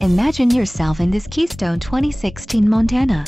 Imagine yourself in this Keystone 2016 Montana.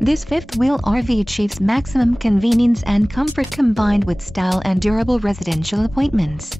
This fifth-wheel RV achieves maximum convenience and comfort combined with style and durable residential appointments.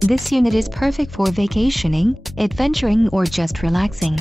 This unit is perfect for vacationing, adventuring or just relaxing.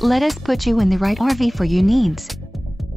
Let us put you in the right RV for your needs.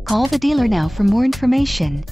Call the dealer now for more information.